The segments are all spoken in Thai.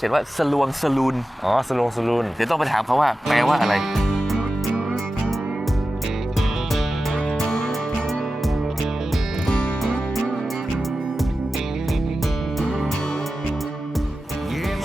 เขียนว่าสลวงสลูน อ๋อสลงสลูน เดี๋ยวต้องไปถามเขาว่าแปลว่าอะไร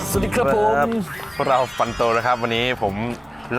สวัสดีครับผม พวกเราฟันโตนะครับ วันนี้ผม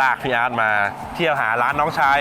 ลากพี่อาร์ตมาเที่ยวหาร้านน้องชาย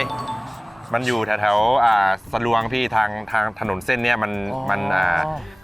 มันอยู่แถวๆอ่าสลวงพี่ทางทางถนนเส้นเนี้ยมันอ๋อ มันอ่า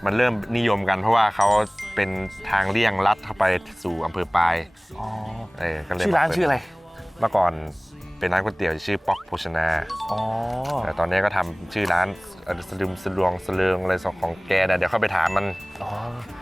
มันเริ่มนิยมกัน เพราะว่าเขาเป็นทางเลี่ยงลัดเข้าไปสู่อำเภอปลายอ๋อเออก็เลยชื่อร้านมเปิดชื่ออะไร เมื่อก่อน เป็นร้านก๋วยเตี๋ยวชื่อป๊อกโภชนาอ๋อ แต่ตอนนี้ก็ทำชื่อร้านเอ่อสลืมสลวงสเลืองอะไรของแกนะเดี๋ยวเข้าไปถามมันอ๋อ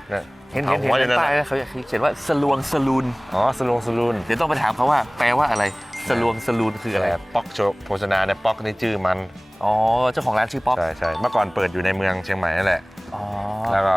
เนี่ยเห็นเห็นอาเห็นหัวอยู่ในนั่นป้ายน่ะนะเขาเขียนว่าสลวงสลูน อ๋อสลวงสลูนเดี๋ยวต้องไปถามเขาว่าแปลว่าอะไรสลวงสลูนคืออะไร แต่ป๊อกโชโภชนาเนี่ยป๊อกนี่ชื่อมันอ๋อ เจ้าของร้านชื่อป๊อก ใช่ใช่เมื่อก่อนเปิดอยู่ในเมืองเชียงใหม่นั่นแหละ อ๋อ แล้วก็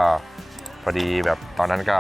พอดีแบบตอนนั้นก็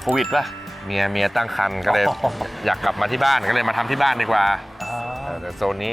โควิดป่ะ เมียเมียตั้งครรภ์ก็เลยอ๋อ อยากกลับมาที่บ้านก็เลยมาทำที่บ้านดีกว่า อ่าเออ แต่โซนนี้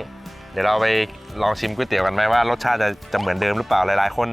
เดี๋ยวเราไปลองชิมก๋วยเตี๋ยวกันไหมว่ารสชาติจะจะเหมือนเดิมหรือเปล่าหลายๆ คน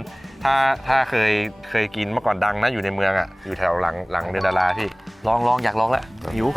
ถ้าถ้าเคยเคยกินเมื่อก่อนดังนะอยู่ในเมืองอะอยู่แถวหลังหลังเดือนดาราพี่ลองลองอยากลองแล้วหิว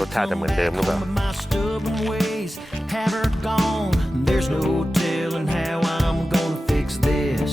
รสชาติจะเหมือนเดิมหรือเปล่า Some of my stubborn ways have her gone. There's no telling how I'm gonna fix this.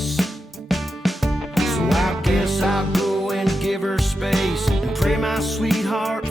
So I guess I'll go and give her space and pray my sweetheart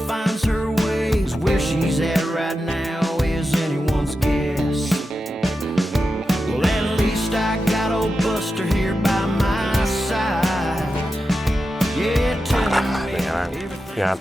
างพี่อาร์ต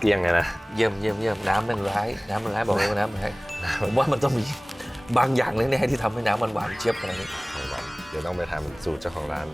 เกลี้ยงเลยนะ เยี่ยมเยี่ยมเยี่ยมน้ำมันร้ายน้ำมันร้ายบอกเลยว่าน้ำมันร้ายผมว่ามันต้องมีบางอย่างแน่ๆที่ทำให้น้ำมันหวานเจี๊ยบขนาดนี้เดี๋ยวต้องไปถามสูตรเจ้าของร้าน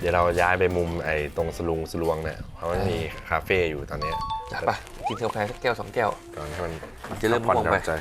เดี๋ยวเราย้ายไปมุมไอ้ตรงสลุงสลวงเนี่ยเพราะมันมีคาเฟ่อยู่ตอนนี้จัดปะกินกาแฟสักแก้วสองแก้วตอนให้มันจะเริ่มพักผ่อนง่วงไปหย่อนใจ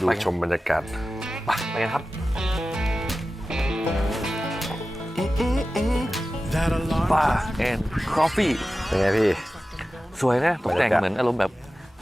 ดูไปครับชมบรรยากาศไปไปกันครับ that alarm. บาร์แอนด์คอฟฟี่เป็นไงพี่ สวยนะตกแต่งบรรยากาศเหมือนอารมณ์แบบ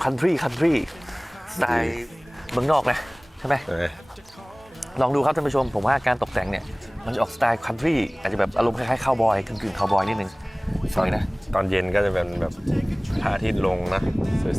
คันทรีคันทรีสไตล์เมืองนอกนะใช่ไหมเออลองดูครับท่านผู้ชม ผมว่าการตกแต่งเนี่ย มันจะออกสไตล์คันทรีอาจจะแบบอารมณ์คล้ายๆคาวบอยกึ่งๆคาวบอยนิดนึงสวยนะ ตอนเย็นก็จะเป็นแบบพระอาทิตย์ลงนะ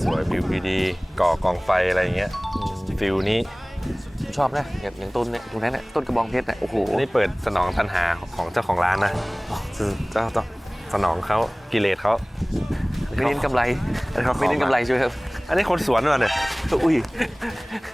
สวยๆวิวดีๆก่อกองไฟอะไรอย่างเงี้ยฟิลนี้ผมชอบนะอย่างอย่างต้นเนี่ยตรงนั้นเนี่ยต้นกระบองเพชรเนี่ยโอ้โหอันนี้เปิดสนองทันหาของเจ้าของร้านนะคือเจ้าต้องสนองเขากิเลสเขา ไม่เน้นกำไรอันนี้เขาขอไม่เน้นกำไรใช่ไหมครับ อันนี้คนสวนมาเนี่ยอุ้ย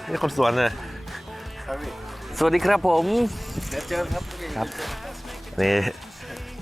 อันนี่คนสวนเลยสวัสดีครับผมนี่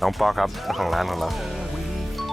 น้องปอครับเจ้าของร้านของเรา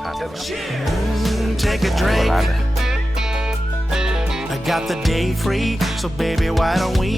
พาเที่ยวมา Take a ร้าน drink. เลย I got the day free, so baby, why don't we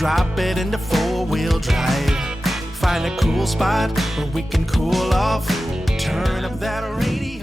drop it into four wheel drive? Find a cool spot where we can cool off.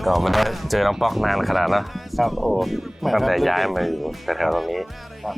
ก็มันได้เจอน้องป๊อกนานขนาดเนอะครับโอ้ตั้งแต่ย้ายมาอยู่แถวๆตรงนี้ครับ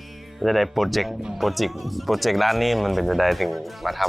จะได้โปรเจกต์โปรเจกต์โปรเจกต์ด้านนี้มันเป็นจะได้ถึงมาท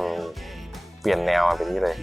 ำเปลี่ยนแนวมาเป็นนี้เลย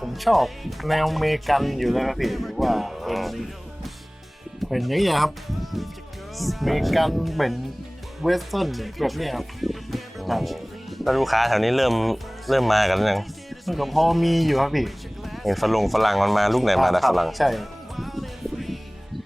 ผมชอบแนวอเมริกันอยู่แล้วครับพี่หรือว่าเป็นเป็นอย่างนี้ยครับอเมริกันเป็นเวสเทิร์นแบบเนี้ยครับครับแล้วลูกค้าแถวนี้เริ่มเริ่มมากันหรือยังซึ่งก็พอมีอยู่ครับพี่ เห็นฝรั่งฝรั่งมันมาลูกไหนมาแต่คฝบรั่งใช่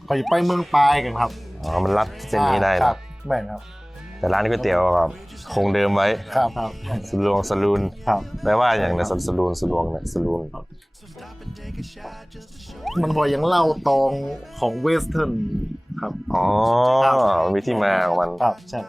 ก็อยู่ไปเมืองปลายกันครับอ๋อมันรัดเส้นนี้ได้ครันะบแม่นครับ แต่ร้านก๋วยเตี๋ยวแบบคงเดิมไว้ครับครับสลวงสลูนครับ แปลว่าอย่างในสลูนสลวงเนี่ยสลูนมันพอยังเล่าตองของเวสเทิร์นครับ อ๋อครับมันมีที่มาของมันครับใช่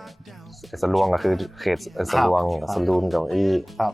ไอ้สลวงก็คือเขตไอ้สลวงครับสลูนกับไอ้ครับ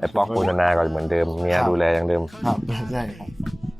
ไอ้ป๊อกโภชนาก็เหมือนเดิมเมียครับดูแลอย่างเดิมครับใช่ครับ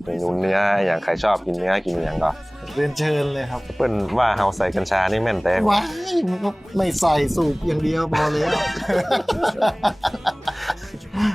เมนูเนื้ออย่างใครชอบกินเนื้อกินอย่างก็เรียนเชิญเลยครับเปิ้นว่าเฮาใส่กัญชานี่แม่นแต่ว้ายมันก็ไม่ใส่สูบอย่างเดียวพอแล้ว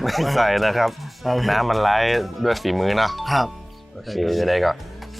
ไม่ใส่นะครับครับน้ำมันไร้ด้วยฝีมือเนาะครับโอเคจะได้ก็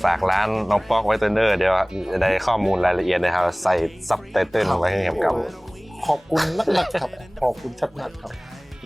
ฝากร้านน้องป๊อกไว้เตอร์เนอร์เดี๋ยวจะได้ข้อมูลรายละเอียดนะครับใส่ซับไตเติลไว้ให้กับกับขอบคุณนักๆครับขอบคุณชัดนักครับ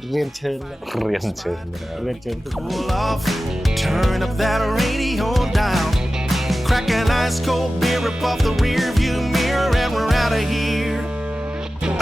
เรียนเชิญนะเรียนเชิญนะครับเรียนเชิญทุกท่าน Cool off. Turn up that radio down. Crack an ice cold beer up off the rear view mirror, and we're out of here.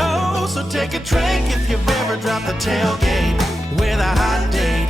Oh, so take a drink if you've ever dropped the tailgate with a hot date.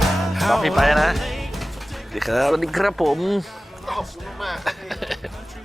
ป๊อกพี่ไปนะ สวัสดีครับ สวัสดีครับผม ขอบคุณมากครับพี่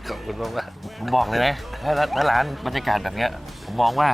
ขอบคุณมากผมบอกเลยนะถ้าถ้าร้านบรรยากาศแบบเนี้ย ผมมองว่า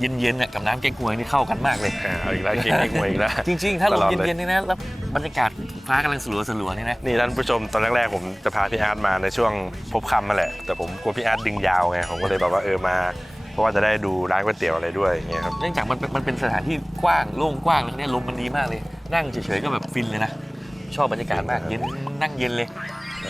เย็นๆเนี่ยกับน้ำแกงฮวยนี่เข้ากันมากเลยๆอ่าเอาอีกแล้วเก่งเก่งมวยอีกแล้ว จริงๆ ถ้าลตมลอดเลย เย็นๆนี่นะแล้วบรรยากาศฟ้ากำลังสลัวสลัวๆนี่นะนี่ท่านผู้ชมตอนแรกๆผมจะพาพี่อาร์ตมาในช่วงพบคำมาแหละ แต่ผมกลัวพี่อาร์ตดึงยาวไงผมก็เลยแบบว่าเออมา เพราะว่าจะได้ดูร้านก๋วยเตี๋ยวอะไรด้วยอย่างเงี้ยครับ เนื่องจากมันเป็นมันเป็นสถานที่กว้างโล่งกว้างแล้วเนี่ยลมมันดีมากเลย นั่งเฉยๆก็แบบฟินเลยนะ ชอบบรรยากาศมากเย็นนั่งเย็นเลย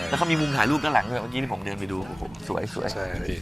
แล้วเขามีมุมถ่ายรูปด้านหลังด้วยเมื่อกี้ที่ผมเดินไปดูโอ้โหสวยสวยใช่พี่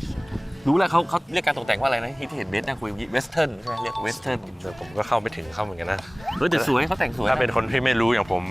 รู้แล้วเขาเขาเรียกการตกแต่งว่าอะไรนะที่ที่เห็นเบสนั่งคุยเมื่อกี้เวสเทิร์นใช่ไหมเรียกเวสเทิร์นแต่ผมก็เข้าไม่ถึงเข้าเหมือนกันนะเฮ้ยแต่สวยเขาแต่งสวยะถ้าเป็นคนที่ไม่รู้อย่างผม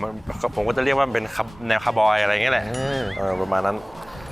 ผมก็จะเรียกว่ามันเป็นคับแนวคาร์บอยอะไรอย่างเงี้ยแหละเออเออประมาณนั้น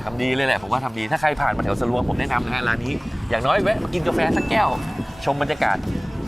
ทำดีเลยแหละผมว่าทำดีถ้าใครผ่านมาแถวสลวงผมแนะนำนะฮะร้านนี้อย่างน้อยแวะมากินกาแฟสักแก้ว ชมบรรยากาศ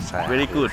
ใช่ very good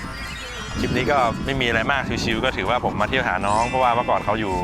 คลิปนี้ก็ไม่มีอะไรมากชิวๆก็ถือว่าผมมาเที่ยวหาน้องเพราะว่าเมื่อก่อนเขาอยู่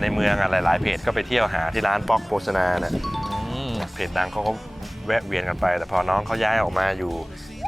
ในเมืองอะหลาย ๆ เพจก็ไปเที่ยวหาที่ร้านป๊อกโภชนานะอืมเพจดังเขาก็แวะเวียนกันไป แต่พอน้องเขาย้ายออกมาอยู่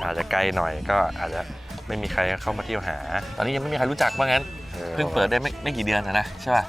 อาจจะไกลหน่อยก็อาจจะไม่มีใครเข้ามาเที่ยวหาตอนนี้ยังไม่มีใครรู้จักว่างั้น ออเพิ่งเปิดได้ไม่ไม่กี่เดือนนะนะใช่ป่ะ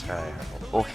ใช่ครับผมโอเค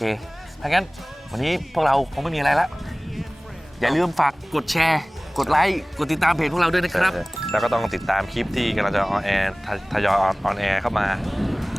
ถ้างั้นวันนี้พวกเราคงไม่มีอะไรละ อย่าลืมฝากกดแชร์ กดไลค์ กดติดตามเพจพวกเราด้วยนะครับ ใช่แล้วก็ต้องติดตามคลิปที่กำลังจะออนแอร์ทยอยออนแอร์เข้ามา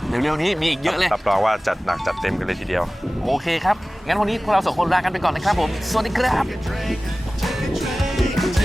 เร็วๆนี้มีอีกเยอะเลย รับรองว่าจัดหนักจัดเต็มกันเลยทีเดียว โอเคครับ งั้นวันนี้พวกเราสองคนลากันไปก่อนนะครับผม สวัสดีครับ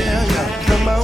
Yeah, yeah, come on